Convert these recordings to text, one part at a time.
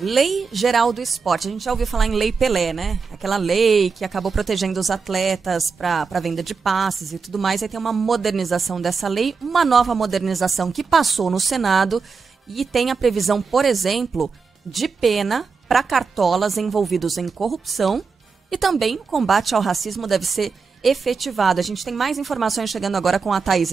Lei Geral do Esporte. A gente já ouviu falar em Lei Pelé, né? Aquela lei que acabou protegendo os atletas para venda de passes e tudo mais. Aí tem uma modernização dessa lei, uma nova modernização que passou no Senado e tem a previsão, por exemplo, de pena para cartolas envolvidos em corrupção e também o combate ao racismo deve ser efetivado. A gente tem mais informações chegando agora com a Thaís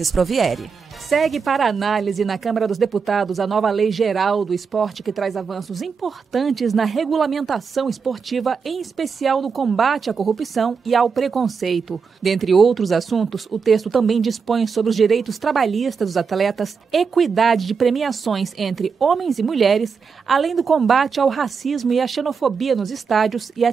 Esprovieri. Segue para análise na Câmara dos Deputados a nova Lei Geral do Esporte, que traz avanços importantes na regulamentação esportiva, em especial no combate à corrupção e ao preconceito. Dentre outros assuntos, o texto também dispõe sobre os direitos trabalhistas dos atletas, equidade de premiações entre homens e mulheres, além do combate ao racismo e à xenofobia nos estádios e a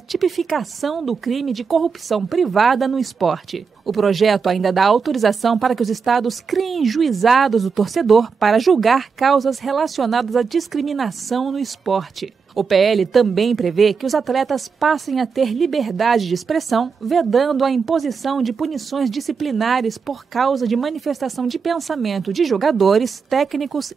tipificação do crime de corrupção privada no esporte. O projeto ainda dá autorização para que os estados criem juizados do torcedor para julgar causas relacionadas à discriminação no esporte. O PL também prevê que os atletas passem a ter liberdade de expressão, vedando a imposição de punições disciplinares por causa de manifestação de pensamento de jogadores, técnicos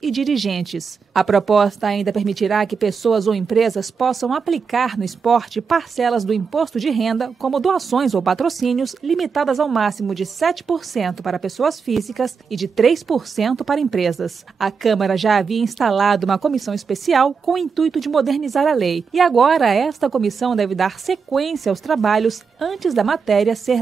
e dirigentes. A proposta ainda permitirá que pessoas ou empresas possam aplicar no esporte parcelas do imposto de renda, como doações ou patrocínios, limitadas ao máximo de 7% para pessoas físicas e de 3% para empresas. A Câmara já havia instalado uma comissão especial com o intuito de modernizar a lei. E agora esta comissão deve dar sequência aos trabalhos antes da matéria ser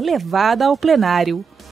levada ao plenário.